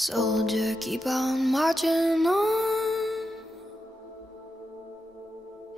Soldier, keep on marching on.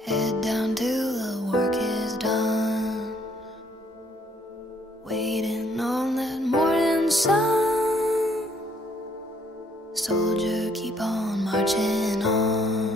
Head down till the work is done. Waiting on that morning sun. Soldier, keep on marching on.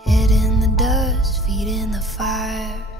Head in the dust, feet in the fire.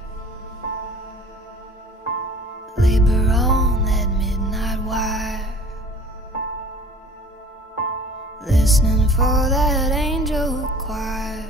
Listening for that angel choir.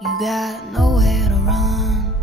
You got nowhere to run.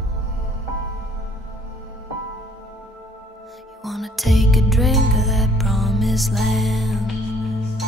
You wanna take a drink of that promised land.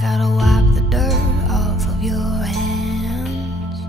Gotta wipe the dirt off of your hands.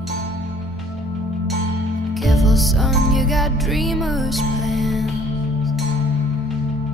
Careful, son, you got dreamers' plans.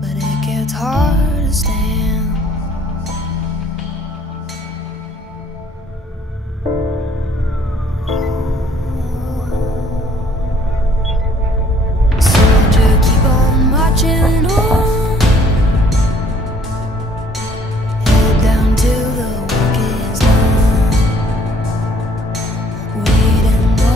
But it gets hard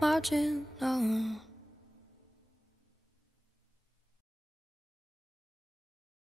watching on.